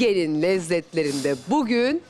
Ege'nin lezzetlerinde bugün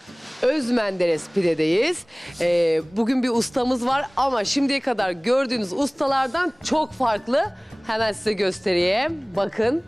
Özmenderes pidedeyiz. Ee, bugün bir ustamız var ama şimdiye kadar gördüğünüz ustalardan çok farklı. Hemen size göstereyim. Bakın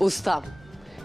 ustam.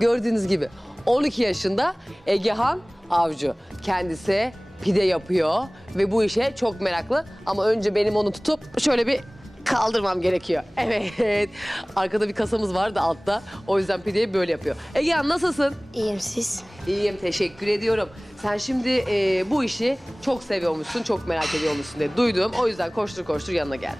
Gördüğünüz gibi 12 yaşında Egehan Avcı. Kendisi pide yapıyor ve bu işe çok meraklı. Ama önce benim onu tutup şöyle bir kaldırmam gerekiyor. Evet. Arkada bir kasamız var da altta. O yüzden pideyi böyle yapıyor. Egehan nasılsın? İyiyim siz. İyiyim, teşekkür ediyorum. Sen şimdi e, bu işi çok seviyormuşsun, çok merak ediyormuşsun diye duydum. O yüzden koştur koştur yanına geldim.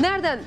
Nereden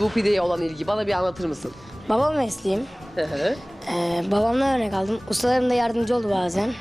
bu pideye olan ilgi? Bana bir anlatır mısın? Babam mesleğim. Hı hı. Ee, babamla örnek aldım. Ustalarım da yardımcı oldu bazen.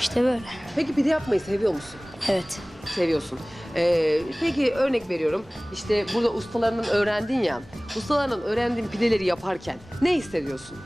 İşte böyle. Peki pide yapmayı seviyor musun? Evet. Seviyorsun. Ee, peki örnek veriyorum. İşte burada ustalarından öğrendin ya. Ustalarından öğrendiğin pideleri yaparken ne hissediyorsun?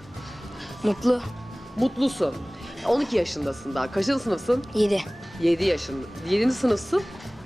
Mutlu. Mutlusun. 12 yaşındasın daha. Kaçıncı sınıfsın? 7. 7 yaşında. 7. sınıfsın.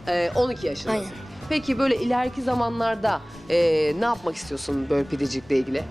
Ee, 12 yaşındasın. Aynen. Peki böyle ileriki zamanlarda e, ne yapmak istiyorsun böyle pidecilikle ilgili?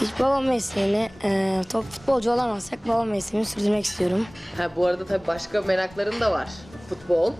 Hiç babam mesleğini, e, top futbolcu olamazsak babam mesleğini sürdürmek istiyorum. Ha, bu arada tabii başka merakların da var. Futbol,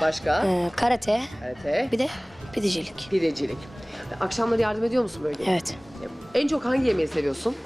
başka, Ee, karate, karate, bir de pidecilik. pidecilik. Akşamları yardım ediyor musun böyle? Evet. En çok hangi yemeği seviyorsun?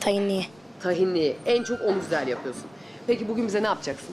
Tayinliği. Tahinliyi. En çok onu güzel yapıyorsun. Peki bugün bize ne yapacaksın?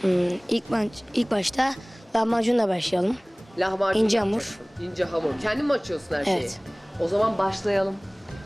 Hmm, ilk, baş, ilk başta lahmacunla başlayalım. Lahmacun İnce hamur. İnce hamur. Kendin mi açıyorsun her şeyi? Evet. O zaman başlayalım.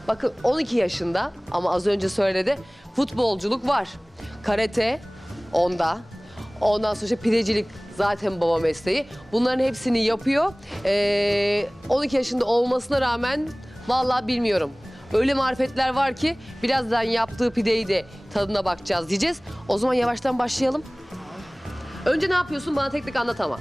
Bakın 12 yaşında ama az önce söyledi futbolculuk var. Karate onda. Ondan sonra işte pidecilik zaten baba mesleği. Bunların hepsini yapıyor. Ee, 12 yaşında olmasına rağmen vallahi bilmiyorum. Öyle marifetler var ki birazdan yaptığı pideyi de tadına bakacağız diyeceğiz. O zaman yavaştan başlayalım. Önce ne yapıyorsun bana tek tek anlat ama.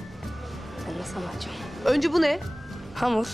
Nasıl anlatacağım? Önce bu ne? Hamur.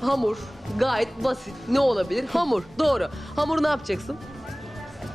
Hamur. Gayet basit. Ne olabilir? Hamur. Doğru. Hamuru ne yapacaksın?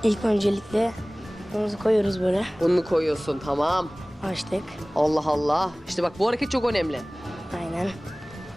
İlk öncelikle unumuzu koyuyoruz böyle. Ununu koyuyorsun. Tamam. Açtık. Allah Allah. İşte bak bu hareket çok önemli. Aynen.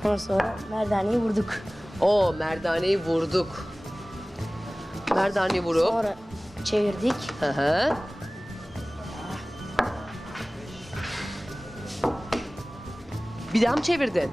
Ondan sonra merdaneyi vurduk. O merdaneyi vurduk. Merdaneyi vurup. Sonra çevirdik. Hı hı. Bir daha mı çevirdin?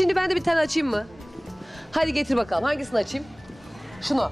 Şimdi ben de bir tane açayım mı? Hadi getir bakalım. Hangisini açayım? Şunu.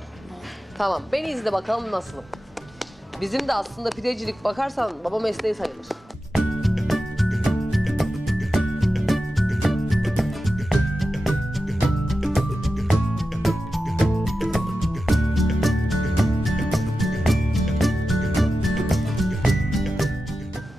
Tamam. Beni izle bakalım nasılım. Bizim de aslında pidecilik bakarsan baba mesleği sayılır.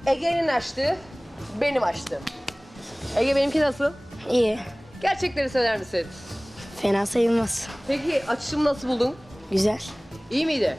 Ege'nin açtığı, benim açtığım. Ege benimki nasıl? İyi. Gerçekleri söyler misin? Fena sayılmaz. Peki açışımı nasıl buldun? Güzel. İyi miydi?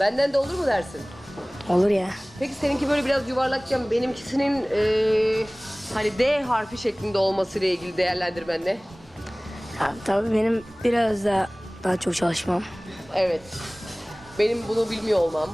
Benden de olur mu dersin? Olur ya. Peki seninki böyle biraz yuvarlakken benimkisinin eee, hani D harfi şeklinde olmasıyla ilgili değerlendirmen ne? ya tabii benim biraz da daha çok çalışmam. Evet. Benim bunu bilmiyor olmam.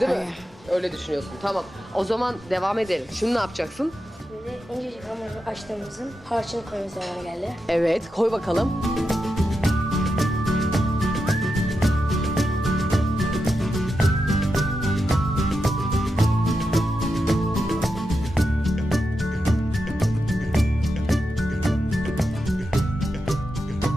Değil mi? Aynen. Öyle düşünüyorsun. Tamam. O zaman devam edelim. Şimdi ne yapacaksın? Şimdi incecik hamuru açtığımızın harçını koyma zamanı geldi. Evet, koy bakalım.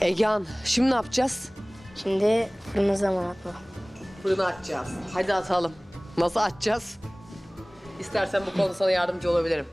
Egehan, şimdi ne yapacağız? Şimdi fırına zaman atma. Fırına açacağız. Hadi atalım. Nasıl açacağız? İstersen bu konuda sana yardımcı olabilirim.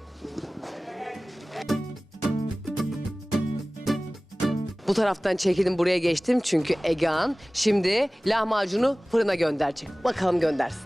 Bu taraftan çekildim buraya geçtim çünkü Egehan şimdi lahmacunu fırına gönderecek. Bakalım göndersin.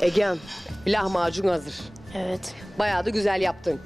Egehan lahmacun hazır. Evet. Bayağı da güzel yaptın.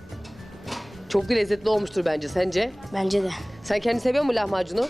Çok da lezzetli olmuştur bence sence? Bence de. Sen kendi seviyor musun lahmacunu?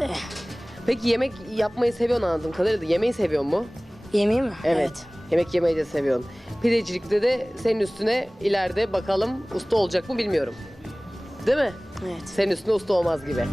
Eh, Peki yemek yapmayı seviyorsun anladığım kadarıyla. Yemeği seviyor mu? yemeği mi? Evet. Yemek yemeyi de seviyorsun. Pidecilikte de senin üstüne ileride bakalım usta olacak mı bilmiyorum. Değil mi? Evet. Senin üstüne usta olmaz gibi.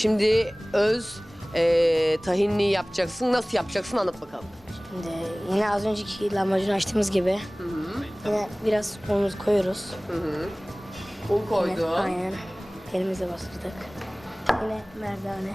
Şimdi öz eee tahinli yapacaksın. Nasıl yapacaksın anlat bakalım. Şimdi yine az önceki lahmacun açtığımız gibi yine biraz unumuzu koyuyoruz. Un Yine, koydun. aynen. Elimize bastırdık. Yine merdane.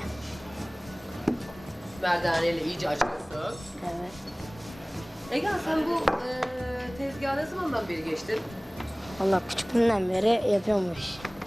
Merdaneyle iyice açıyorsun. Evet. Ege sen bu eee tezgaha ne zamandan beri geçtin? Valla küçüklüğünden beri yapıyormuş.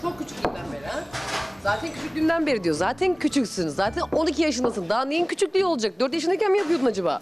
Çok küçüklüğünden beri ha? Zaten küçüklüğünden beri diyor. Zaten küçüksün. Zaten 12 yaşındasın. Daha neyin küçüklüğü olacak? 4 yaşındayken mi yapıyordun acaba?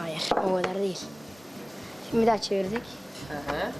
Hayır o kadar değil. Şimdi bir daha çevirdik. Hı hı.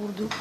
Vurduk.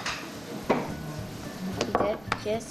Bir de kez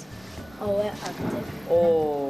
havaya attık. Oo.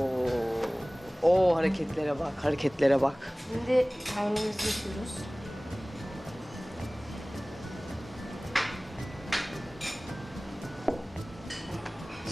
Oo hareketlere bak, hareketlere bak. Şimdi tahinimizi döküyoruz.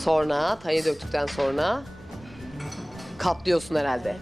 Sonra tayı döktükten sonra katlıyorsun herhalde.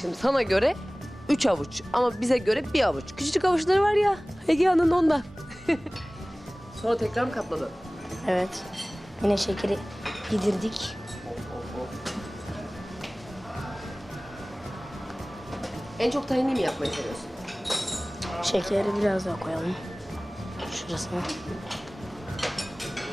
Şimdi sana göre 3 avuç ama bize göre bir avuç. Küçücük avuçları var ya Egea'nın ondan. sonra tekrar mı katladın? Evet. Yine şekeri yedirdik. En çok tahinli mi yapmayı seviyorsun? Şekeri biraz daha koyalım. Şurasına.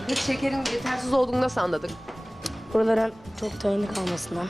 Peki şekerin yetersiz olduğunu nasıl anladık? Buraların çok tahinli kalmasından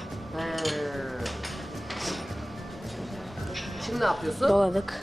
Şimdi ne yapıyorsun? doladık.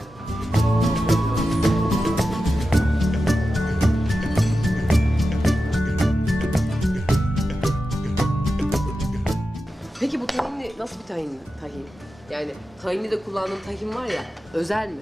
Peki bu tahinli nasıl bir tahin? tahin? Yani tahinli de kullandığın tahin var ya özel mi?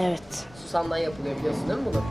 Evet. Susamdan yapılıyor biliyorsun değil mi bunu?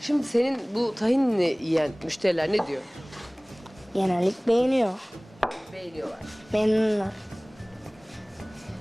Şimdi senin bu tahinli yiyen müşteriler ne diyor? Genellik beğeniyor. Beğeniyorlar. Memnunlar.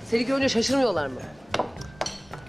Seni görünce şaşırmıyorlar mı?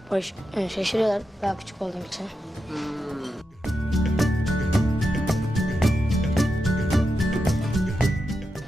Hoş, şaşırıyorlar daha küçük olduğum için.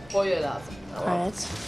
Folyo lazım. Tamam. Evet.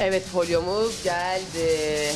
Evet folyomuz geldi.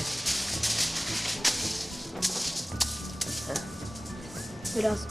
Biraz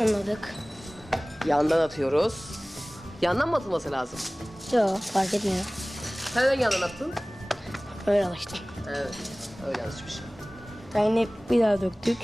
unladık. Yandan atıyoruz. Yandan mı atılması lazım? Yok fark etmiyor. Sen neden yandan attın? Öyle alıştım. Evet. Öyle alışmış. Tahini bir daha döktük.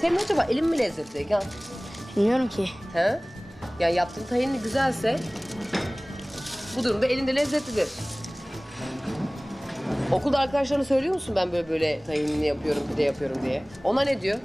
Senin acaba elin mi lezzetli Egehan? Bilmiyorum ki. He? Yani yaptığın tahinli güzelse bu durumda elinde lezzetlidir. Okulda arkadaşlarına söylüyor musun ben böyle böyle tahinli yapıyorum, pide yapıyorum diye? Ona ne diyor?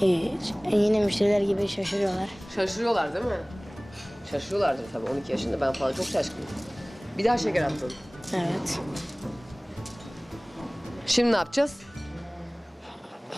Hiç. E, yine müşteriler gibi şaşırıyorlar. Şaşırıyorlar değil mi? Şaşırıyorlardır tabii 12 yaşında ben falan çok şaşkınım. Bir daha şeker attın. Evet. Şimdi ne yapacağız?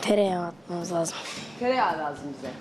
Tereyağı atmamız lazım. Tereyağı lazım bize.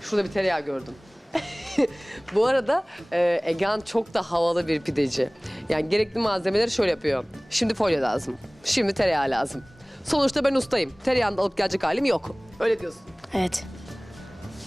Şurada bir tereyağı gördüm. Bu arada e, Egehan çok da havalı bir pideci. Yani gerekli malzemeleri şöyle yapıyor. Şimdi folyo lazım. Şimdi tereyağı lazım. Sonuçta ben ustayım. Tereyağını da alıp gelecek halim yok. Öyle diyorsun. Evet.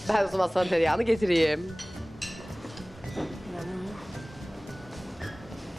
Ben o zaman sana tereyağını getireyim.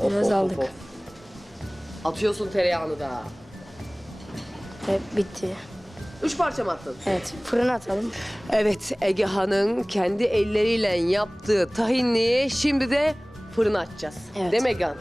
Biraz aldık. Atıyorsun tereyağını da. Ve bitti. Üç parça mı attın? Evet. Fırına atalım. Evet, Egehan'ın kendi elleriyle yaptığı tahinliği şimdi de fırına açacağız. Evet. Değil mi Egehan?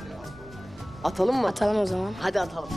Atalım mı? Atalım o zaman. Hadi atalım.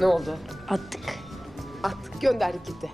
Ne oldu? Attık. Attık, gönderdik gitti.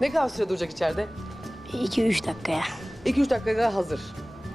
Ne kadar süre duracak içeride? 2-3 dakikaya. 2-3 dakikada hazır.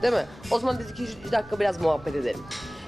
Değil mi? O zaman biz 2-3 dakika biraz muhabbet edelim.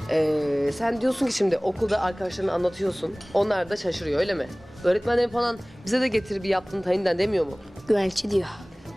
Ee, sen diyorsun ki şimdi okulda arkadaşlarına anlatıyorsun. Onlar da şaşırıyor öyle mi? Öğretmenlerin falan bize de getir bir yaptığın tayinden demiyor mu? Güvenlikçi diyor.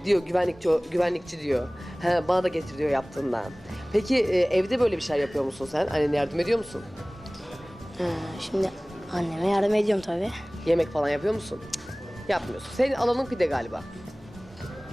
diyor güvenlikçi güvenlikçi diyor. He, bana da getir diyor yaptığından. Peki e, evde böyle bir şeyler yapıyor musun sen? Annene yardım ediyor musun? Ee, şimdi anneme yardım ediyorum tabii. Yemek falan yapıyor musun? Cık, Yapmıyorsun. Senin alanın pide galiba.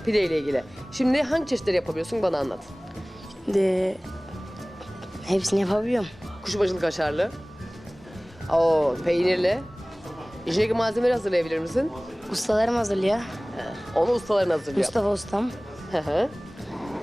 Pide ile ilgili. Şimdi hangi çeşitleri yapabiliyorsun bana anlat. Şimdi hepsini yapabiliyorum. Kuşbaşılı kaşarlı. Oo, peynirli. İçindeki malzemeleri hazırlayabilir misin? Ustalarım hazırlıyor. Onu ustaların hazırlıyor. Mustafa ustam. Hı hı.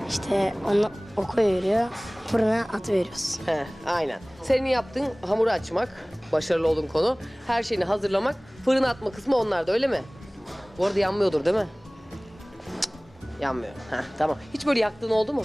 İşte onu oku veriyor. Fırına atıveriyoruz. He, aynen. Senin yaptığın hamuru açmak, başarılı olduğun konu. Her şeyini hazırlamak, fırına atma kısmı onlarda öyle mi? Bu arada yanmıyordur değil mi? Cık, yanmıyor. Heh, tamam. Hiç böyle yaktığın oldu mu?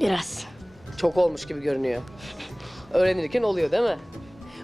Biraz. Çok olmuş gibi görünüyor. Öğrenirken oluyor değil mi?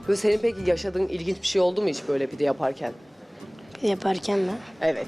Böyle senin peki yaşadığın ilginç bir şey oldu mu hiç böyle pide yaparken? Bir de yaparken mi? Evet.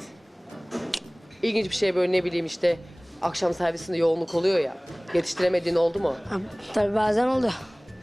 İlginç bir şey böyle ne bileyim işte akşam servisinde yoğunluk oluyor ya. Yetiştiremediğin oldu mu? Ha, tabii bazen oldu.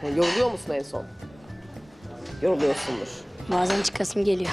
Ha, yoruluyor musun en son? Yoruluyorsundur. Bazen çıkasım geliyor.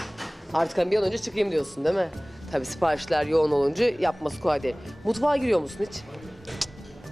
Artık hani bir an önce çıkayım diyorsun değil mi? Tabii siparişler yoğun olunca yapması kolay değil. Mutfağa giriyor musun hiç?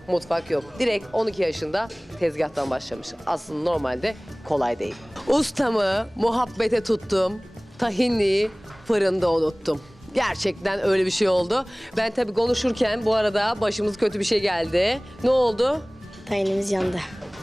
Mutfak yok. Direkt 12 yaşında tezgahtan başlamış. Aslında normalde kolay değil. Ustamı muhabbete tuttum. Tahinliyi fırında unuttum. Gerçekten öyle bir şey oldu. Ben tabii konuşurken bu arada başımız kötü bir şey geldi. Ne oldu? Tayinimiz yandı.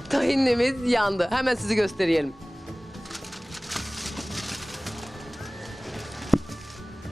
Tahinlimiz yandı. Hemen sizi gösterelim.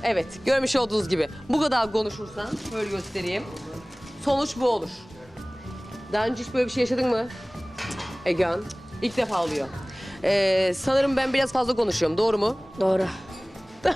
Evet, görmüş olduğunuz gibi. Bu kadar konuşursan, şöyle göstereyim. Sonuç bu olur. Daha önce hiç böyle bir şey yaşadın mı? Egehan, ilk defa oluyor. Ee, sanırım ben biraz fazla konuşuyorum, doğru mu? Doğru.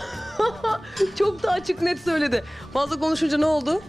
Çok da açık net söyledi. Fazla konuşunca ne oldu?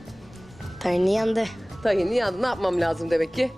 Tayini yandı. Tahinli yandı, ne yapmam lazım demek ki?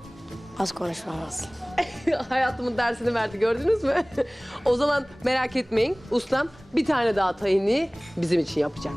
Az konuşmam lazım. Hayatımın dersini verdi gördünüz mü? o zaman merak etmeyin ustam bir tane daha tahinli bizim için yapacak.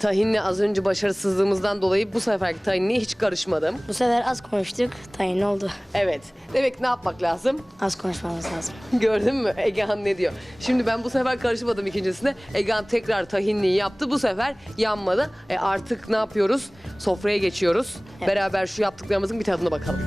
Tahinli az önce başarısızlığımızdan dolayı bu seferki tahinliye hiç karışmadım. Bu sefer az konuştuk. Tayin oldu. Evet. Demek ne yapmak lazım? Az konuşmamız lazım. Gördün mü Egehan ne diyor? Şimdi ben bu sefer karışmadım ikincisine. Egehan tekrar tahinliği yaptı. Bu sefer yanmadı. E artık ne yapıyoruz? Sofraya geçiyoruz. Beraber şu yaptıklarımızın bir tadına bakalım.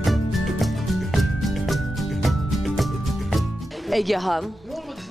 Egehan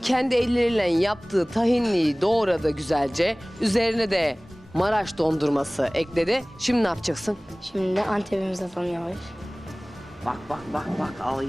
kendi elleriyle yaptığı tahinliği doğradı güzelce. Üzerine de Maraş dondurması ekledi. Şimdi ne yapacaksın? Şimdi de Antep'imizi atalım yavaş. Bak bak bak bak. Ay.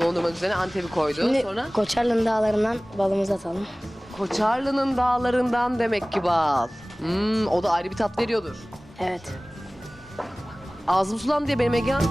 Dondurma üzerine Antep'i koydu. Şimdi Sonra Koçarlı'nın dağlarından balımızı atalım. Koçarlı'nın dağlarından demek ki bal. Hmm, o da ayrı bir tat veriyordur. Evet. Ağzım sulandı diye benim Egehan.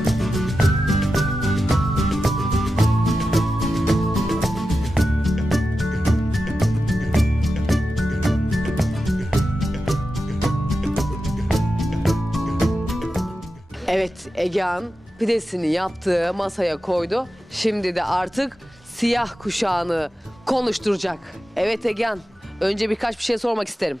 Egehan pidesini yaptı, masaya koydu. Şimdi de artık siyah kuşağını konuşturacak. Evet Egehan, önce birkaç bir şey sormak isterim.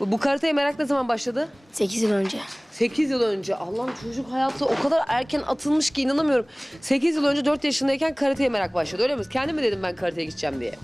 Bu, bu karateye merak ne zaman başladı? 8 yıl önce. 8 yıl önce. Allah'ım çocuk hayatı o kadar erken atılmış ki inanamıyorum. 8 yıl önce 4 yaşındayken karateye merak başladı öyle mi? Kendim mi dedim ben karateye gideceğim diye?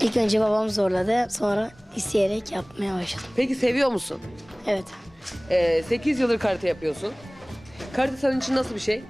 İlk önce babam zorladı. Sonra isteyerek yapmaya başladım. Peki seviyor musun? Evet. Ee, 8 yıldır karate yapıyorsun. Karate senin için nasıl bir şey?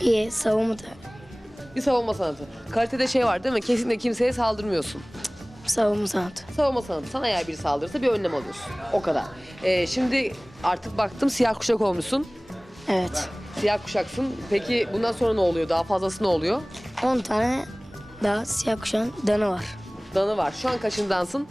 İyi. Savunma da. Bir savunma sanatı. Karate'de şey var değil mi? Kesinlikle kimseye saldırmıyorsun. Savunma sanatı. Savunma sanatı. Sana eğer biri saldırırsa bir önlem alıyorsun. O kadar. Ee, şimdi artık baktım siyah kuşak olmuşsun. Evet. Siyah kuşaksın. Peki bundan sonra ne oluyor? Daha fazlası ne oluyor? 10 tane daha siyah kuşağın danı var. Danı var. Şu an kaçındansın?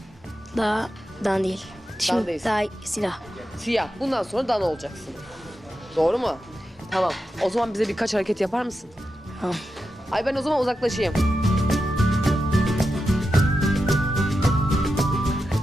Daha dan değil. Şimdi değilsin. daha silah. Siyah. Bundan sonra dan olacaksın. Doğru mu? Tamam. O zaman bize birkaç hareket yapar mısın? Tamam. Ay ben o zaman uzaklaşayım.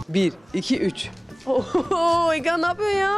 Bir, iki, üç. Oho, Egan ne yapıyor ya?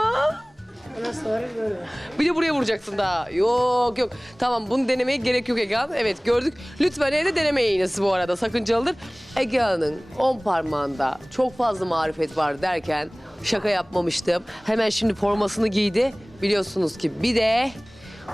Sonra böyle. Bir de buraya vuracaksın daha. Yok yok. Tamam bunu denemeye gerek yok Egehan. Evet gördük. Lütfen evde deneme iğnesi bu arada sakıncalıdır. Egehan'ın on parmağında çok fazla marifet var derken şaka yapmamıştım. Hemen şimdi formasını giydi. Biliyorsunuz ki bir de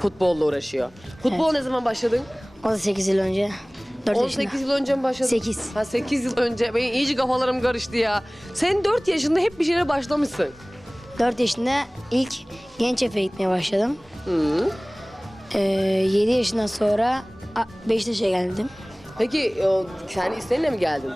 futbolla uğraşıyor. Futbol Evet. ne zaman başladın? 18 yıl önce. 4 18 yaşında. yıl önce mi başladın? Sekiz. Ha 8 yıl önce. Benim iyice kafalarım karıştı ya. Sen 4 yaşında hep bir şeylere başlamışsın. 4 yaşında ilk genç Efe'ye gitmeye başladım. Hı. Ee, 7 yaşından sonra Beşiktaş'a geldim. Peki o, sen isteğinle mi geldin?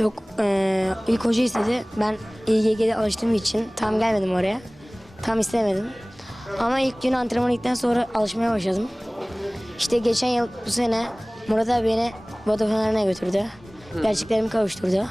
Yok ee, ilk hoca istedi. Ben İGG'de alıştığım için tam gelmedim oraya. Tam istemedim. Ama ilk gün antrenmana gittikten sonra alışmaya başladım. İşte geçen yıl bu sene Murat abi beni Vodafone Arena'ya götürdü. Gerçeklerimi kavuşturdu.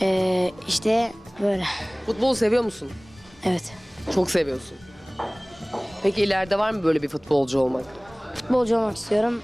Ee, işte böyle. Futbolu seviyor musun? Evet. Çok seviyorsun. Peki ileride var mı böyle bir futbolcu olmak? Futbolcu olmak istiyorum.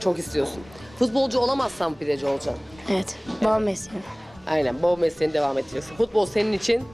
Çok istiyorsun. Futbolcu olamazsan pideci olacaksın. Evet. Babam mesleğim. Aynen bu mesleğini devam edeceksin. Futbol senin için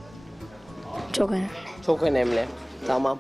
Çok önemli. çok önemli. Tamam.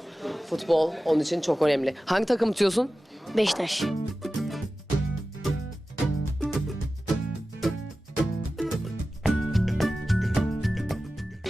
Futbol onun için çok önemli. Hangi takım tutuyorsun? Beşiktaş.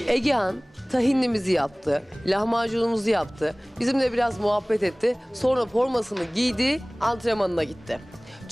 Egehan tahinlimizi yaptı, lahmacunumuzu yaptı. Bizimle biraz muhabbet etti. Sonra formasını giydi, antrenmanına gitti.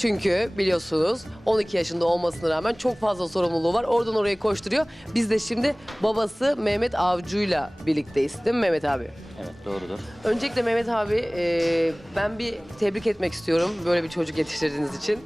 Çünkü biliyorsunuz 12 yaşında olmasına rağmen çok fazla sorumluluğu var. Oradan oraya koşturuyor. Biz de şimdi babası Mehmet Avcı'yla birlikteyiz değil mi Mehmet abi? Evet doğrudur. Öncelikle Mehmet abi e, ben bir tebrik etmek istiyorum böyle bir çocuk yetiştirdiğiniz için.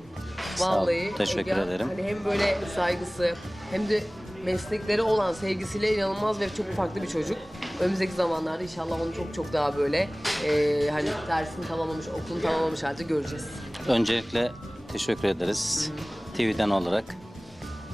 Sağ ol, Vallahi teşekkür Egehan, ederim. Hani hem böyle saygısı hem de meslekleri olan sevgisiyle inanılmaz ve çok farklı bir çocuk. Önümüzdeki zamanlarda inşallah onu çok çok daha böyle e, hani dersini tamamlamış, okulunu tamamlamış halde göreceğiz. Öncelikle teşekkür ederiz. TV'den olarak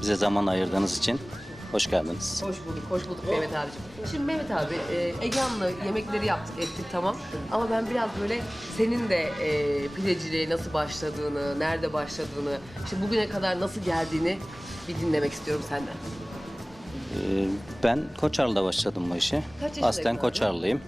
bize zaman ayırdığınız için hoş geldiniz. Hoş bulduk, hoş bulduk Mehmet abiciğim. Şimdi Mehmet abi, e, Egehan'la yemekleri yaptık, ettik tamam. Ama ben biraz böyle senin de e, pideciliğe nasıl başladığını, nerede başladığını, işte bugüne kadar nasıl geldiğini bir dinlemek istiyorum senden. Ee, Ben Koçarlı'da başladım bu yaşındaydın Aslen abi? Koçarlıyım.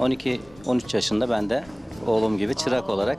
12-13 yaşında ben de oğlum gibi çırak olarak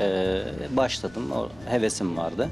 e, başladım. O hevesim vardı.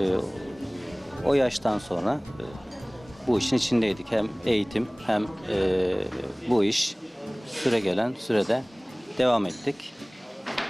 E, o yaştan sonra e, bu işin içindeydik. Hem eğitim hem e, bu iş süre gelen sürede devam ettik.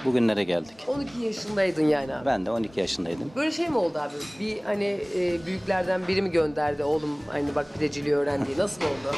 Bugünlere geldik. 12 yaşındaydın yani abi. Ben de 12 yaşındaydım. Böyle şey mi oldu abi? Bir hani e, büyüklerden biri mi gönderdi oğlum hani bak pideciliği öğren diye. Nasıl oldu?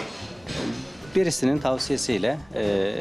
Birisinin tavsiyesiyle e,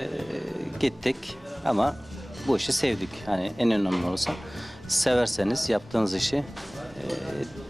gittik ama bu işi sevdik. Hani en önemli olsa severseniz yaptığınız işi e,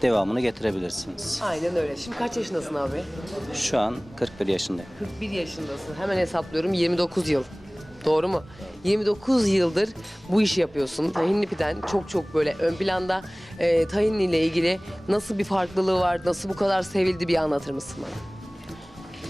devamını getirebilirsiniz. Aynen öyle. Şimdi kaç yaşındasın abi? Şu an 41 yaşındayım. 41 yaşındasın. Hemen hesaplıyorum 29 yıl. Doğru mu? 29 yıldır bu işi yapıyorsun. Tahinli piden çok çok böyle ön planda. E, tahinli ile ilgili nasıl bir farklılığı var, nasıl bu kadar sevildi bir anlatır mısın bana?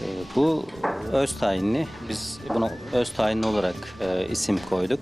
E, bu öz tayinli, biz buna öz tayinli olarak e, isim koyduk.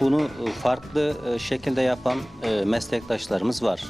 Bunu e, farklı e, şekilde yapan e, meslektaşlarımız var.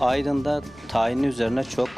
Aydın'da tayinli üzerine çok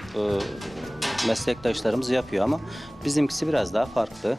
meslektaşlarımız yapıyor ama bizimkisi biraz daha farklı.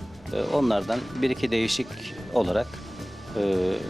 Onlardan bir iki değişik olarak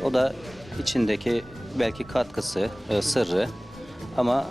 o da içindeki belki katkısı, sırrı ama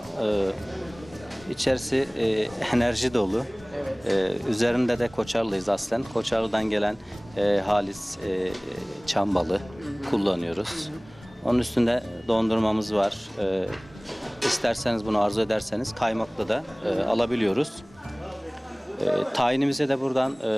İçerisi enerji dolu. E, üzerinde de Koçarlıyız aslen. Koçarlı'dan gelen e, halis e, çam balı kullanıyoruz. Onun üstünde dondurmamız var. E, isterseniz bunu arzu ederseniz kaymaklı da e, alabiliyoruz. E, tayinimize de buradan e,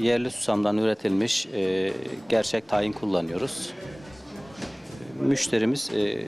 yerli susamdan üretilmiş e, gerçek tayin kullanıyoruz. E, Müşterimiz e,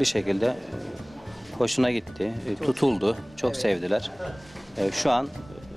bir şekilde hoşuna gitti, e, tutuldu, çok sevdiler. E, Şu an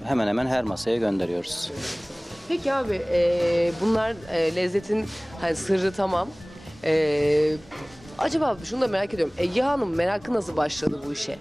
hemen hemen her masaya gönderiyoruz. Peki abi e, bunlar e, lezzetin hani sırrı tamam. E, acaba şunu da merak ediyorum. Ege Hanım merakı nasıl başladı bu işe?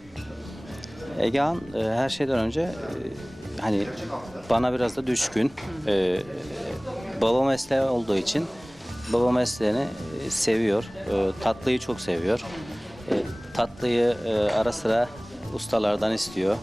Egehan e, her şeyden önce e, hani bana biraz da düşkün. E, baba mesleği olduğu için baba mesleğini e, seviyor. E, tatlıyı çok seviyor. E, tatlıyı e, ara sıra ustalardan istiyor.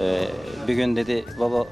Ee, bir gün dedi baba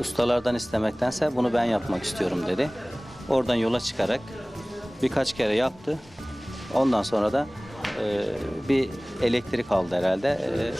ustalardan istemektense bunu ben yapmak istiyorum dedi. Oradan yola çıkarak birkaç kere yaptı. Ondan sonra da e, bir elektrik aldı herhalde. E,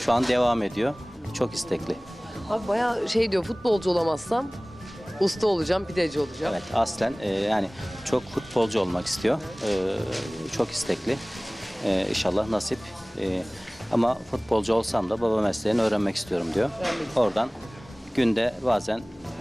şu an devam ediyor. Çok istekli. Abi bayağı şey diyor futbolcu olamazsam usta olacağım, pideci olacağım. Evet aslen e, yani çok futbolcu olmak istiyor. E, çok istekli. E, inşallah nasip. E, ama futbolcu olsam da baba mesleğini öğrenmek istiyorum diyor. Oradan günde bazen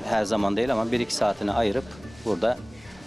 her zaman değil ama bir iki saatini ayırıp burada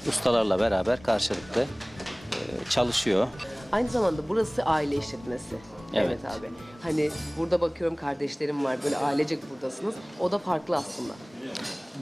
ustalarla beraber karşılıklı e, çalışıyor. Aynı zamanda burası aile işletmesi. Evet. abi. Hani burada bakıyorum kardeşlerim var böyle ailecek buradasınız. O da farklı aslında.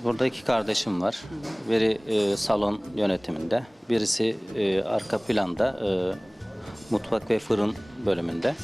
Burada iki kardeşim var. Biri e, salon yönetiminde, birisi e, arka planda e, mutfak ve fırın bölümünde.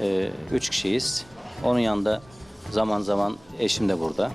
E, üç kişiyiz. Onun yanında zaman zaman eşim de burada.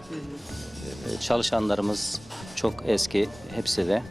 E, çalışanlarımız çok eski, hepsi de.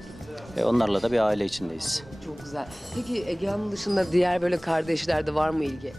E, onlarla da bir aile içindeyiz. Çok güzel. Peki Ege Hanım dışında diğer böyle kardeşlerde var mı ilgi?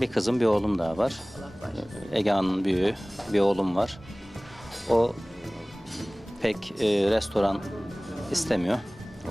Bir kızım, bir oğlum daha var. Bağışlasın. Egehan'ın büyüğü, bir oğlum var. O pek e, restoran istemiyor.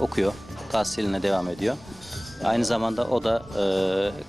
Okuyor, tahsiline devam ediyor. Aynı zamanda o da e,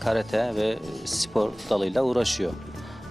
karate ve spor dalıyla uğraşıyor.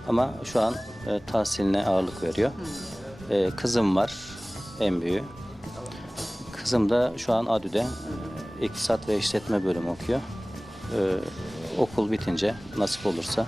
Ama şu an e, tahsiline ağırlık veriyor. E, kızım var, en büyüğü. Kızım da şu an ADÜ'de e, iktisat ve işletme bölümü okuyor. E, okul bitince nasip olursa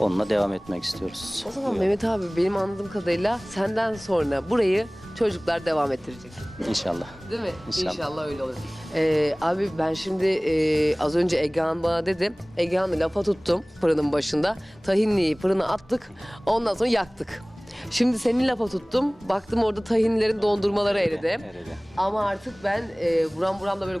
onunla devam etmek istiyoruz. O zaman Mehmet abi benim anladığım kadarıyla senden sonra burayı çocuklar devam ettirecek. İnşallah. Değil mi? İnşallah. öyle olur. Ee, abi ben şimdi e, az önce Egehan bana dedi. Egehan'ı lafa tuttum fırının başında. Tahinliyi fırına attık. Ondan sonra yaktık. Şimdi seni lafa tuttum. Baktım orada tahinlerin dondurmaları eridi. Eridi. Ama artık ben e, buram buram da böyle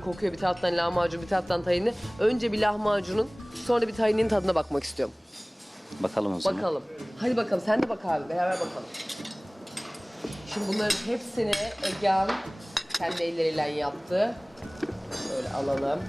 kokuyor. Bir taraftan lahmacun, bir taraftan tahinli. Önce bir lahmacunun, sonra bir tahinin tadına bakmak istiyorum. Bakalım o zaman. Bakalım. Hadi bakalım sen de bak abi beraber bakalım. Şimdi bunların hepsini Egehan kendi elleriyle yaptı. Böyle alalım.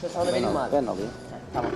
Şu sana Ben, vereyim al- abi? ben alayım. Tamam.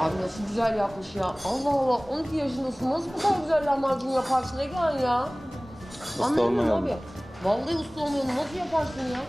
Abi nasıl güzel yapmış ya. Allah Allah 12 yaşındasın nasıl bu kadar güzel lahmacun yaparsın Egehan ya? Anlayamıyorum olmayalım. abi. Vallahi usta olmayalım nasıl yaparsın ya?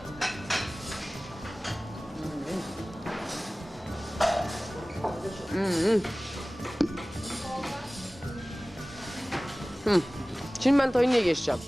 Şimdi ben tahinliye geçeceğim.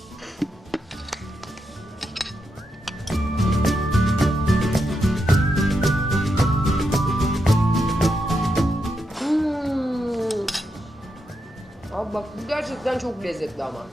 Gerçekten çok lezzetli ama.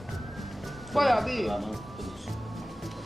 Bayağı bir iyi.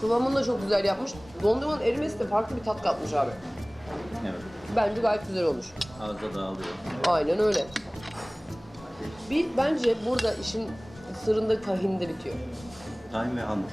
Kıvamını da çok güzel yapmış. Dondurmanın erimesi de farklı bir tat katmış abi. Evet. Bence gayet güzel olmuş. Ağızda dağılıyor. Aynen öyle. Bir bence burada işin sırrında tahinde bitiyor. Tahin ve hamur.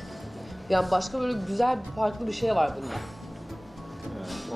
Yani başka böyle güzel farklı bir şey var bunda.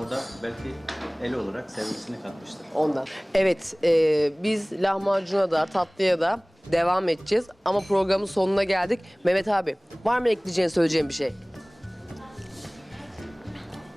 Orada belki el olarak servisini katmıştır. Ondan. Evet, e, biz lahmacuna da tatlıya da devam edeceğiz. Ama programın sonuna geldik. Mehmet abi, var mı ekleyeceğin, söyleyeceğin bir şey?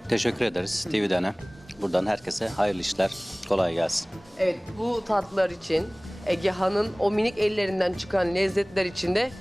Teşekkür ederiz TV'den. Buradan herkese hayırlı işler, kolay gelsin. Evet, bu tatlılar için Egehan'ın o minik ellerinden çıkan lezzetler için de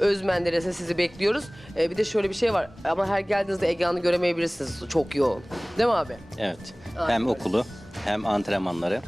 Öz Menderes'e sizi bekliyoruz. E, bir de şöyle bir şey var. Ama her geldiğinizde Egehan'ı göremeyebilirsiniz. Çok yoğun. Değil mi abi? Evet. Aynen Hem okulu hem antrenmanları.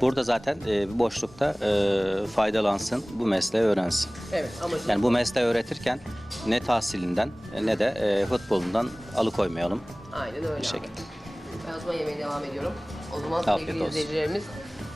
Burada zaten e, bir boşlukta e, faydalansın, bu mesleği öğrensin. Evet ama Yani bu mesleği öğretirken ne tahsilinden ne de e, futbolundan alıkoymayalım. Aynen öyle. abi. şekilde. Ben o zaman yemeğe devam ediyorum. O zaman Afiyet sevgili olsun. izleyicilerimiz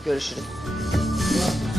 görüşürüz.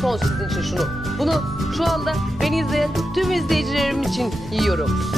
Son sizin için şunu. Bunu şu anda beni izleyen tüm izleyicilerim için yiyorum.